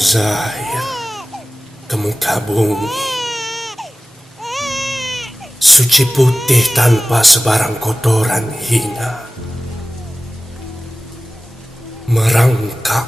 Zahir. Ke muka bumi Suci putih tanpa sebarang kotoran hina. Merangkak,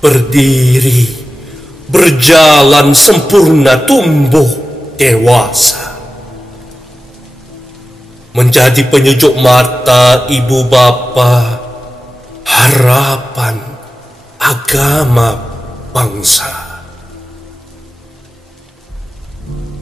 berdiri, berjalan sempurna tumbuh dewasa. Menjadi penyejuk mata ibu bapa harapan agama bangsa.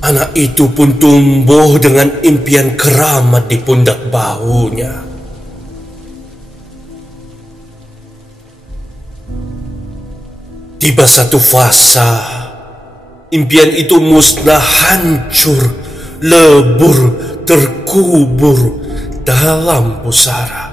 Anak itu pun tumbuh dengan impian keramat di pundak bahunya. Tiba satu fasa, impian itu musnah hancur, lebur, terkubur dalam pusara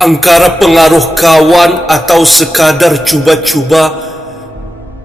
angkara pengaruh kawan atau sekadar cuba-cuba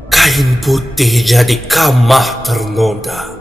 kain putih jadi kamah ternoda.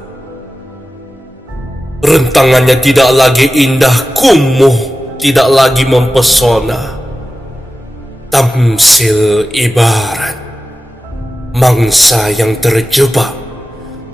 Rentangannya tidak lagi indah kumuh, tidak lagi mempesona. Tamsil ibarat mangsa yang terjebak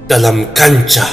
dalam kancah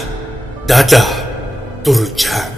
dada turjana.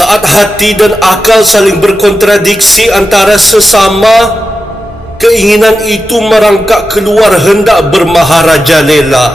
Saat hati dan akal saling berkontradiksi antara sesama, keinginan itu merangkak keluar hendak bermaharaja lela.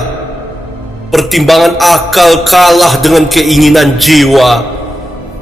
Pertimbangan akal kalah dengan keinginan jiwa.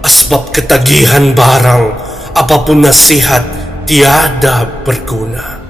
Sebab ketagihan barang, apapun nasihat, tiada berguna.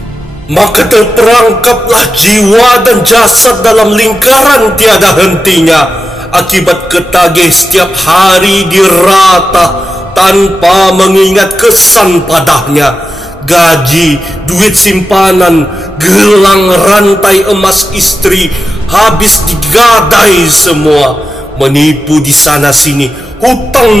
Maka terperangkaplah jiwa dan jasad dalam lingkaran tiada hentinya akibat ketagih setiap hari dirata tanpa mengingat kesan padahnya gaji, duit simpanan, gelang rantai emas istri habis digadai semua. Menipu di sana sini hutang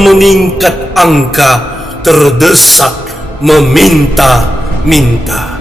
meningkat angka terdesak meminta-minta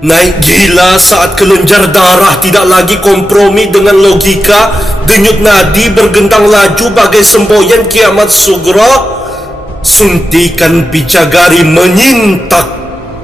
Naik gila saat kelenjar darah tidak lagi kompromi dengan logika. Denyut nadi bergentang laju bagai semboyan kiamat sugro. Suntikan picagari menyintak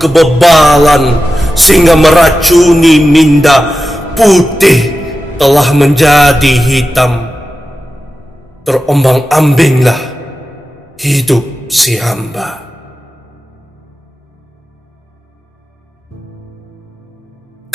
kebebalan Sehingga meracuni minda putih telah menjadi hitam. Terombang ambinglah hidup si hamba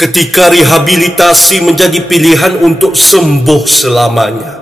ketika rehabilitasi menjadi pilihan untuk sembuh selamanya.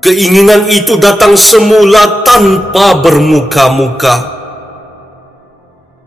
Keinginan itu datang semula tanpa bermuka-muka.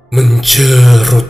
Menjerut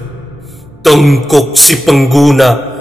tengkuk si pengguna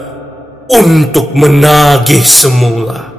untuk menagih semula.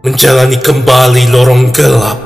Menjalani kembali lorong gelap.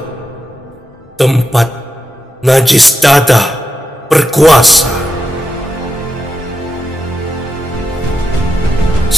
Tempat najis dada berkuasa.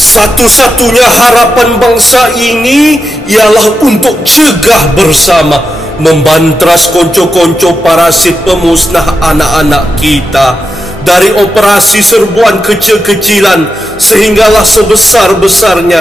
Satu-satunya harapan bangsa ini ialah untuk cegah bersama membantras konco-konco parasit pemusnah anak-anak kita dari operasi serbuan kecil-kecilan sehinggalah sebesar-besarnya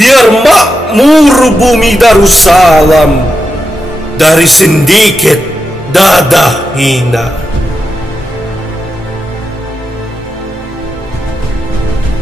biar makmur bumi Darussalam dari sedikit dadah hina.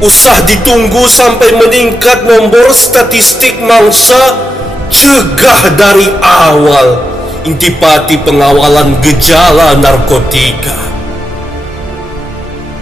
Usah ditunggu sampai meningkat nombor statistik mangsa cegah dari awal. Intipati pengawalan gejala narkotika.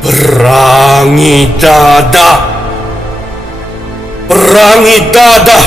Perangi dada. Perangi dada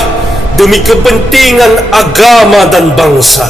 demi kepentingan agama dan bangsa.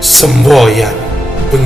Semboyan pun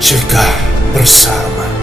cegah bersama.